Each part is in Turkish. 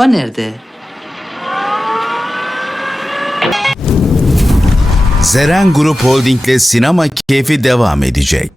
Baba nerede? Zeren Grup Holding'le sinema keyfi devam edecek.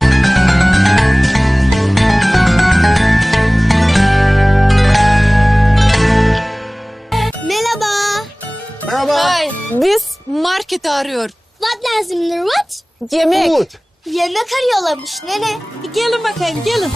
Merhaba. Biz market arıyor. What lazımdır what? Yemek. Umut. Yemek arıyorlarmış nene. Gelin bakayım gelin.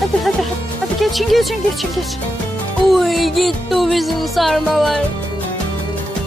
Hadi hadi hadi. Hadi geçin geçin geçin geçin. Uy gitti bizim sarmalar.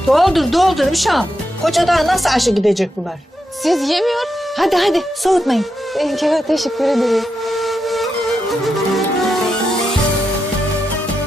Doldur doldur uşağım. Kocadan nasıl aşı gidecek bunlar? Siz yemiyor. Hadi hadi soğutmayın. Peki teşekkür ederim.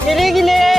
Güle güle.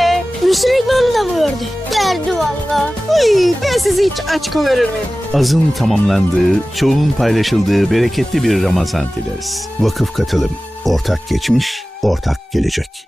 Mısır ekmeğini de mi verdi? Verdi valla. Ay, ben sizi hiç aç koyarım mıyım? Azın tamamlandığı, çoğun paylaşıldığı bereketli bir Ramazan dileriz. Vakıf katılım. Ortak geçmiş, ortak gelecek.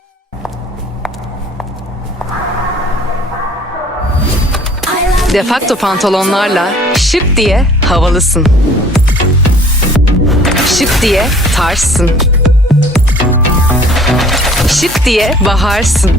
Defakto pantolonlarla şık diye havalısın. Şık diye tarzsın. Şık diye baharsın.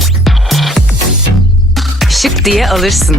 Şık diye alırsın.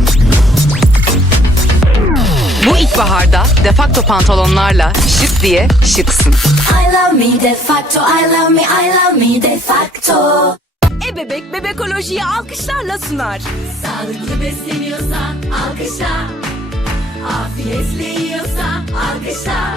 Bu ilkbaharda defakto pantolonlarla şık diye şıksın. I love me de facto, I love me, I love me de E-bebek bebekolojiyi alkışlarla sunar. Sağlıklı besleniyorsan alkışla. Afiyetle yiyorsan alkışla.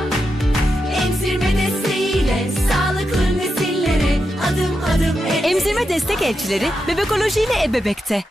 Emzirme desteğiyle sağlıklı nesillere adım adım et. Emzirme destek elçileri bebekoloji ile e-bebekte.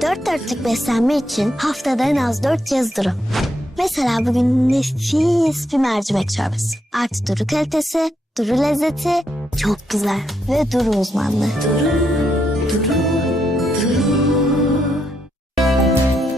Dört dörtlük beslenme için haftada en az dört yaz duru. Mesela bugün nefis bir mercimek çorbası. Artı duru kalitesi, duru lezzeti çok güzel ve duru uzmanlığı.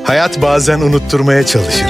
Hayat bazen unutturmaya çalışır.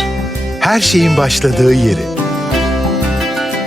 Her şeyin başladığı yeri.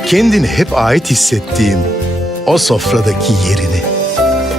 Kendini hep ait hissettiğin o sofradaki yerini.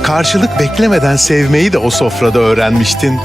Karşılık beklemeden sevmeyi de o sofrada öğrenmiştin.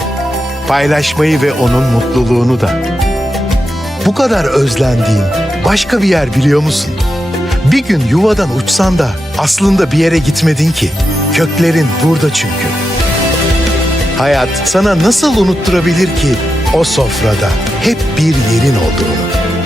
Paylaşmayı ve onun mutluluğunu da. Bu kadar özlendiğin başka bir yer biliyor musun? Bir gün yuvadan uçsan da aslında bir yere gitmedin ki. Köklerin burada çünkü. Hayat sana nasıl unutturabilir ki o sofrada hep bir yerin olduğunu?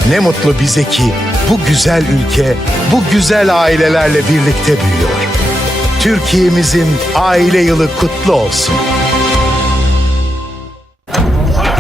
Ne mutlu bize ki bu güzel ülke bu güzel ailelerle birlikte büyüyor. Türkiye'mizin aile yılı kutlu olsun.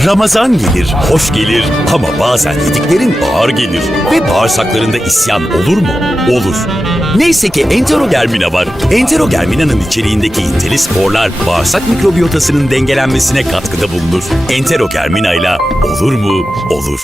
Ramazan gelir, hoş gelir ama bazen yediklerin ağır gelir. Ve bağırsaklarında isyan olur mu? Olur. Neyse ki enterogermina var. Enterogermina'nın içeriğindeki inteli sporlar bağırsak mikrobiyotasının dengelenmesine katkıda bulunur. Enterogermina ile olur mu? Olur.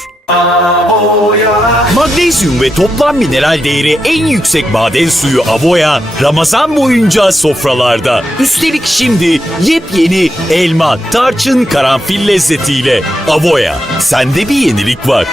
Magnezyum ve toplam mineral değeri en yüksek maden suyu Avoya Ramazan boyunca sofralarda. Üstelik şimdi yepyeni elma, tarçın, karanfil lezzetiyle Avoya. Sende bir yenilik var.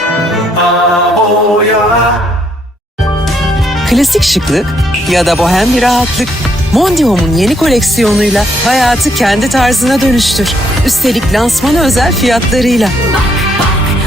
Klasik şıklık ya da bohem bir rahatlık. Mondium'un yeni koleksiyonuyla hayatı kendi tarzına dönüştür. Üstelik lansmana özel fiyatlarıyla.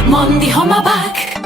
Mondi Home'a bak.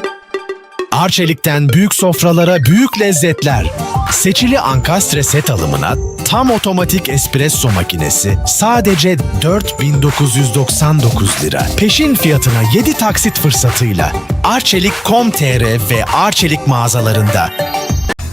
Arçelik'ten büyük sofralara büyük lezzetler. Seçili ankastre set alımına tam otomatik espresso makinesi sadece 4999 lira. Peşin fiyatına 7 taksit fırsatıyla Arçelik.com.tr ve Arçelik mağazalarında.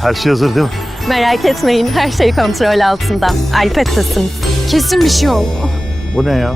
Her şey hazır değil mi? Merak etmeyin her şey kontrol altında. Alpettesin. Kesin bir şey oldu. Bu ne ya?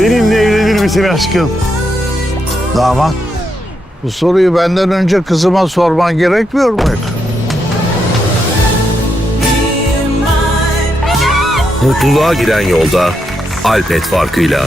Benimle evlenir misin aşkım? Damat, bu soruyu benden önce kızıma sorman gerekmiyor muydu? Mutluluğa giden yolda Alpet farkıyla.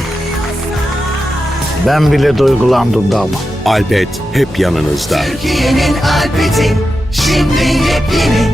Ben bile duygulandım damat. Alpet hep yanınızda. Türkiye'nin Alpeti şimdi yepyeni.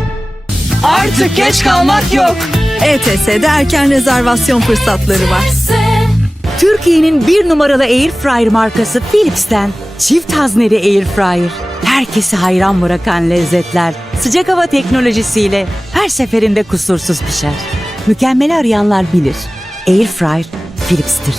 Artık geç kalmak yok. ETS'de erken rezervasyon fırsatları var. Türkiye'nin bir numaralı Air Fryer markası Philips'ten çift hazneli Air Fryer. Herkesi hayran bırakan lezzetler, sıcak hava teknolojisiyle her seferinde kusursuz pişer. Mükemmeli arayanlar bilir. Air Fryer Philips'tir.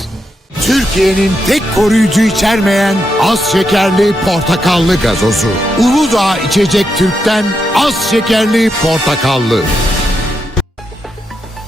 Türkiye'nin tek koruyucu içermeyen az şekerli portakallı gazozu. Uludağ İçecek Türk'ten az şekerli portakallı.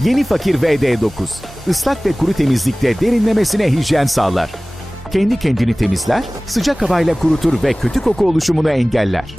Yeni Fakir VD9. Islak ve kuru temizlikte derinlemesine hijyen sağlar. Kendi kendini temizler, sıcak havayla kurutur ve kötü koku oluşumunu engeller.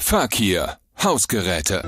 Fakir. Hausgeräte.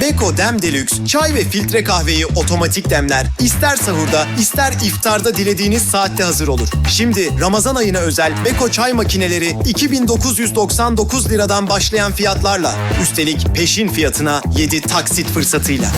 Beko Dem Deluxe çay ve filtre kahveyi otomatik demler. İster sahurda ister iftarda dilediğiniz saatte hazır olur. Şimdi Ramazan ayına özel Beko çay makineleri 2999 liradan başlayan fiyatlarla. Üstelik peşin fiyatına 7 taksit fırsatıyla.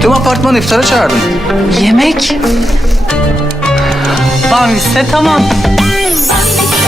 Tüm apartman iftara çağırdım. Yemek. Bamisse tamam.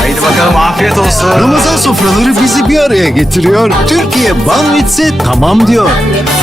Haydi bakalım afiyet olsun. Ramazan sofraları bizi bir araya getiriyor. Türkiye Banvitse tamam diyor.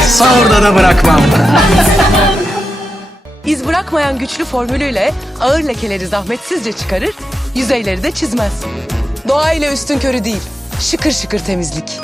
Sahurda da bırakmam. İz bırakmayan güçlü formülüyle ağır lekeleri zahmetsizce çıkarır, yüzeyleri de çizmez. Doğayla üstün körü değil, şıkır şıkır temizlik.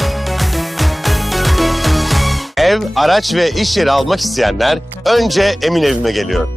Ev, araç ve iş yeri almak isteyenler önce Emin Evim'e geliyor.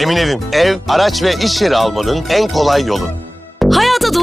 Emin Evim, ev, araç ve iş yeri almanın en kolay yolu.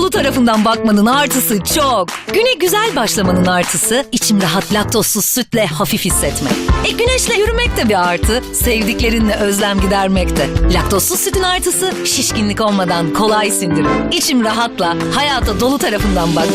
Dolu tarafından bakmanın artısı çok. Güne güzel başlamanın artısı içim rahat laktozsuz sütle hafif hissetmek. E güneşle yürümek de bir artı. Sevdiklerinle özlem gidermek de. Laktozsuz sütün artısı şişkinlik olmadan kolay sindirim. İçim rahatla hayata dolu tarafından bak.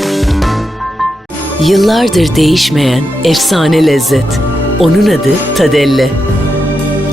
Yıllardır değişmeyen efsane lezzet. Onun adı Tadelle.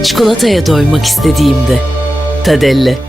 Çikolataya doymak istediğimde Tadelle.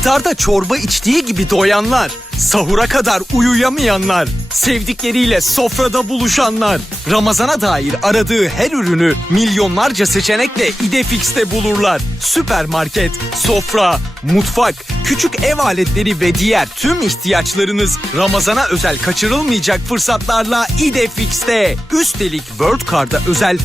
İftarda çorba içtiği gibi doyanlar, sahura kadar uyuyamayanlar, sevdikleriyle sofrada buluşanlar, Ramazana dair aradığı her ürünü milyonlarca seçenekle İdefix'te bulurlar. Süpermarket, sofra, mutfak, küçük ev aletleri ve diğer tüm ihtiyaçlarınız Ramazana özel kaçırılmayacak fırsatlarla İdefix'te. Üstelik World Card'a özel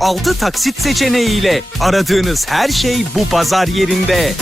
6 taksit seçeneğiyle aradığınız her şey bu pazar yerinde.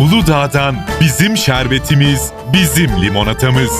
Uludağ'dan bizim şerbetimiz, bizim limonatamız.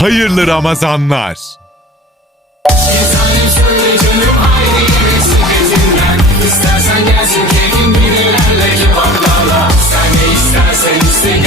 Hayırlı Ramazanlar.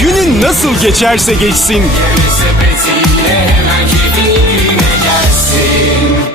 Günün nasıl geçerse geçsin.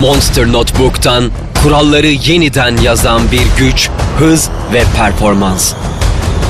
Monster Notebook'tan kuralları yeniden yazan bir güç, hız ve performans.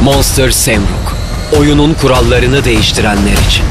Monster Semruk. Oyunun kurallarını değiştirenler için.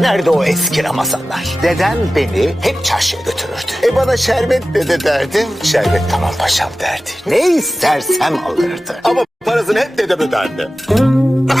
Nerede o eski Ramazanlar? Dedem beni hep çarşıya götürürdü. E bana şerbet dede derdim. Şerbet tamam paşam derdi. Ne istersem alırdı. Ama parasını hep dedem öderdi.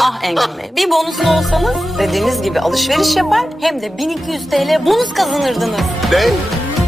Ah Engin Bey bir bonus olsanız dediğiniz gibi alışveriş yapar hem de 1200 TL bonus kazanırdınız. Ne?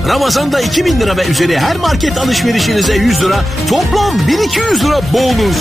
Ramazan'da 2000 lira ve üzeri her market alışverişinize 100 lira, toplam 1200 lira bonus.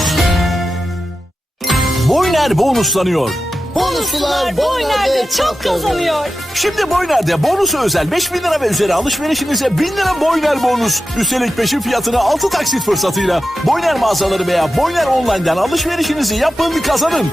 Boyner bonuslanıyor. Bonuslar Boyner'de çok kazanıyor. Şimdi Boyner'de bonusu özel 5000 lira ve üzeri alışverişinize 1000 lira Boyner bonus. Üstelik peşin fiyatına 6 taksit fırsatıyla Boyner mağazaları veya Boyner Online'den alışverişinizi yapın kazanın.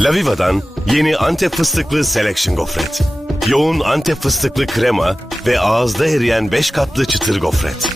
Laviva'dan yeni Antep fıstıklı Selection Gofret. Yoğun Antep fıstıklı krema ve ağızda eriyen 5 katlı çıtır gofret.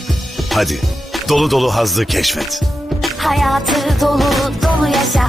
Hadi dolu dolu hazlı keşfet. Hayatı dolu dolu yaşa.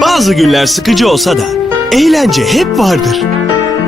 Bazı günler sıkıcı olsa da eğlence hep vardır.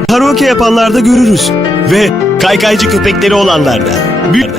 Karaoke yapanlarda görürüz ve kaykaycı köpekleri olanlarda. Büy-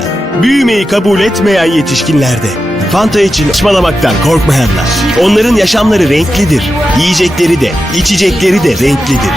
büyümeyi kabul etmeyen yetişkinlerde. Fanta için saçmalamaktan korkmayanlar. Onların yaşamları renklidir. Yiyecekleri de, içecekleri de renklidir.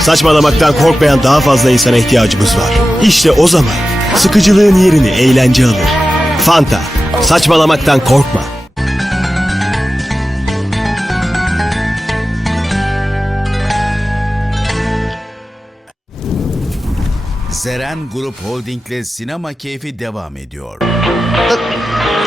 Saçmalamaktan korkmayan daha fazla insana ihtiyacımız var. İşte o zaman sıkıcılığın yerini eğlence alır. Fanta, saçmalamaktan korkma. Zeren Grup Holding'le sinema keyfi devam ediyor.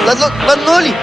Lan, lan, lan ne oluyor?